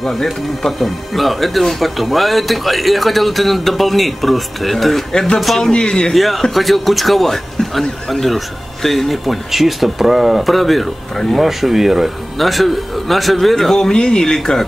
Ладно, это мы потом. Да, это мы потом. А это, я хотел это дополнить просто. Это, Это дополнение. я хотел кучковать, Ан- Андрюша. Ты не понял. Чисто про Про веру. нашу веру. Наша, наша вера, Его мнение или как?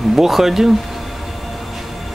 Бог один?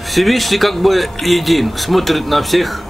Всевышний как бы един, смотрит на всех,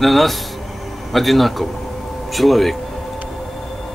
на нас одинаково. Человек.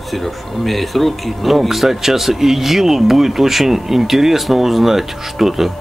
Сереж, у меня есть руки, Ну, ноги. кстати, сейчас ИГИЛу будет очень интересно узнать что-то.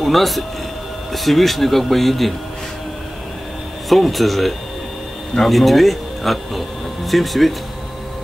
у нас Всевышний как бы един. Солнце же не Одно. две, одно. Всем светит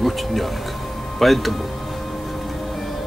очень ярко. Поэтому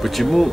почему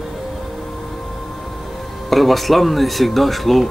православное всегда шло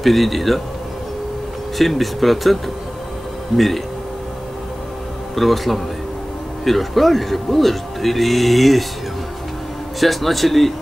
впереди, да? 70% в мире православные. Сереж, правильно же было же? Или есть? Сейчас начали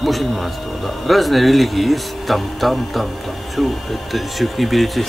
мусульманство, да. Разные религии есть, там, там, там, там. Все, это все не перечислить.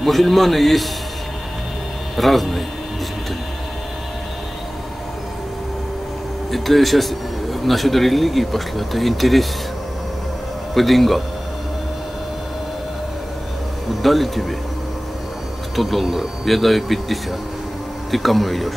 Мусульманы есть разные, действительно. Это сейчас насчет религии пошло, это интерес по деньгам. Вот дали тебе 100 долларов, я даю 50. Ты кому идешь?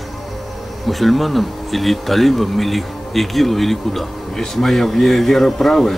Мусульманам или талибам, или ИГИЛу, или куда? Если моя ве- вера правая,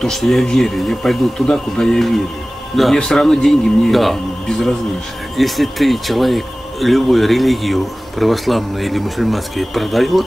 то, что я верю, я пойду туда, куда я верю. Да. Мне все равно деньги мне Да. безразличны. Если ты человек любую религию, православную или мусульманскую, продает,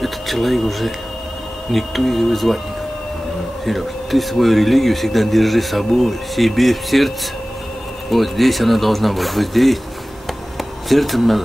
этот человек уже никто его звать не. Сереж, ты свою религию всегда держи с собой, себе в сердце. Вот здесь она должна быть, вот здесь. Сердцем надо.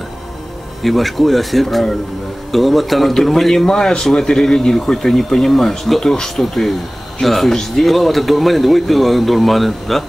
Не башкой, а сердцем. Правильно, да. Голова там Хоть ты понимаешь в этой религии, или хоть ты не понимаешь, но Да. то, что ты Да. чувствуешь здесь, Голова-то дурманит, выпил, он дурманит, да?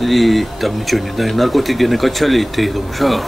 Или там ничего не знаю, наркотики накачали, и ты думаешь, а,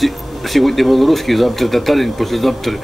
се- сегодня был русский, завтра татарин, послезавтра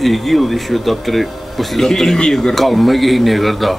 ИГИЛ, еще завтра, послезавтра И негр. Калмык и негр, да.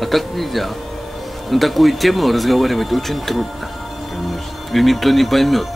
А так нельзя. На такую тему разговаривать очень трудно. Конечно. И никто не поймет.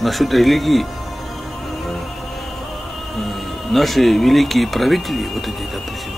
Насчет религии. э, Наши великие правители, вот эти, допустим,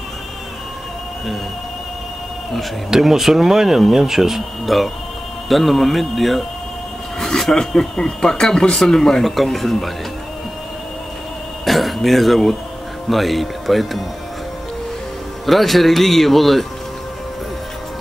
э, наши имамы, Ты мусульманин, нет, сейчас? Да. В данный момент я Пока мусульмане. пока мусульманин. Меня зовут Наиль, поэтому... Раньше религия была...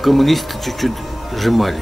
Коммунисты чуть-чуть сжимали.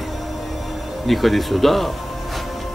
Не ходи сюда,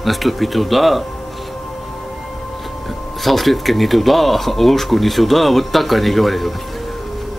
наступи туда, салфетка не туда, ложку не сюда. Вот так они говорили.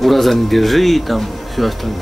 Ураза не держи, там, все остальное.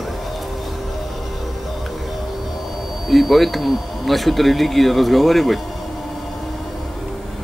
И поэтому насчет религии разговаривать,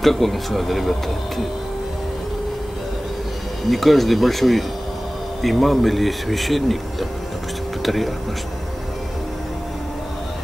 как вам сказать, ребята, не каждый большой имам или священник, допустим, патриарх наш,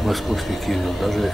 московский Кирилл, даже,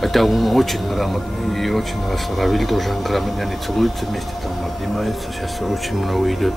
хотя он очень грамотный и очень раз Равиль тоже грамотный, они целуются вместе, там обнимаются, сейчас очень много идет,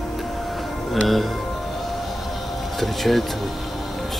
э, встречается,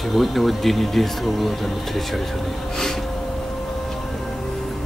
сегодня вот день единства было, там встречались они.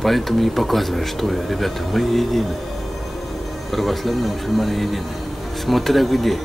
Поэтому и показывают, что, ребята, мы едины православные мусульмане едины. Смотря где.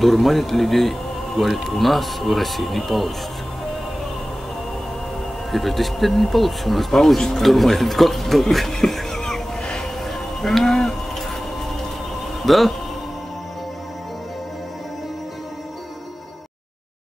Дурманит людей, говорит, у нас в России не получится. Я говорю, здесь блядь, не получится у нас. получится, Дурманит. Как? Да?